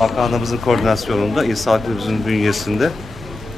Bakanlığımızın koordinasyonunda İl Sağlık Müdürlüğümüzün bünyesinde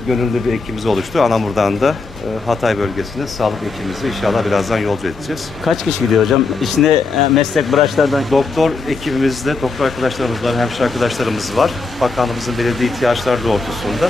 gönüllü bir ekibimiz oluştu. Anamur'dan da e, Hatay bölgesinde sağlık ekibimizi inşallah birazdan yolcu edeceğiz. Kaç kişi gidiyor hocam? İçinde e, meslek branşlardan Doktor ekibimizde doktor arkadaşlarımız var, hemşire arkadaşlarımız var. Bakanlığımızın belirlediği ihtiyaçlar doğrultusunda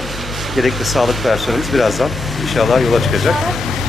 gerekli sağlık personelimiz birazdan inşallah yola çıkacak.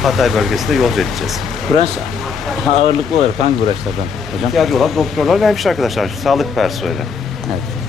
Hatay bölgesinde yolcu edeceğiz. branş ağırlıklı olarak hangi branşlardan hocam? İhtiyacı olan doktorlar ve hemşire arkadaşlar, sağlık personeli. Evet.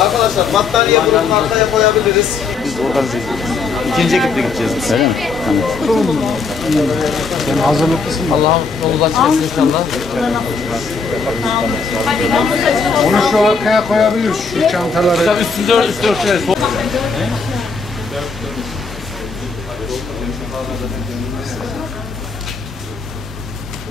Arkadaşlar battaniye grubunun arkaya koyabiliriz. Biz organize. İkinci ekiple gideceğiz biz. Öyle mi? Tamam. Allah'ım yolunuz açık etsin inşallah. Onu şu arkaya koyabiliriz şu çantaları. Hocam üstünde ör- üstü örtüler.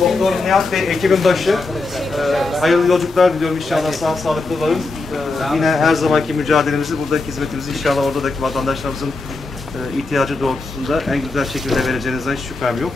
Doktor Nihat Bey ekibin başı. Ee, hayırlı yolculuklar diliyorum inşallah sağ sağlıklı varın. Ee, yine her zamanki mücadelemizi, buradaki hizmetimizi inşallah oradaki vatandaşlarımızın e, ihtiyacı doğrultusunda en güzel şekilde vereceğinizden hiç şüphem yok.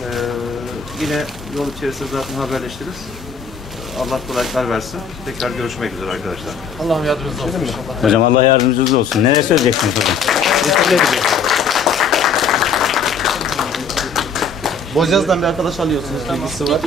Ee, yine yol içerisinde zaten haberleşiriz. Allah kolaylıklar versin. Tekrar görüşmek üzere arkadaşlar. Allah'ım yardımcınız olsun inşallah. Hocam Allah yardımcınız olsun. Neler söyleyeceksiniz hocam? Bocaz'dan bir arkadaş alıyorsunuz bilgisi var.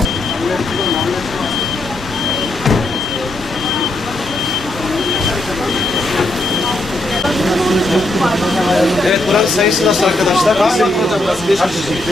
Evet buranın sayısı nasıl arkadaşlar? Bizim Hocam burası 5 kişilik.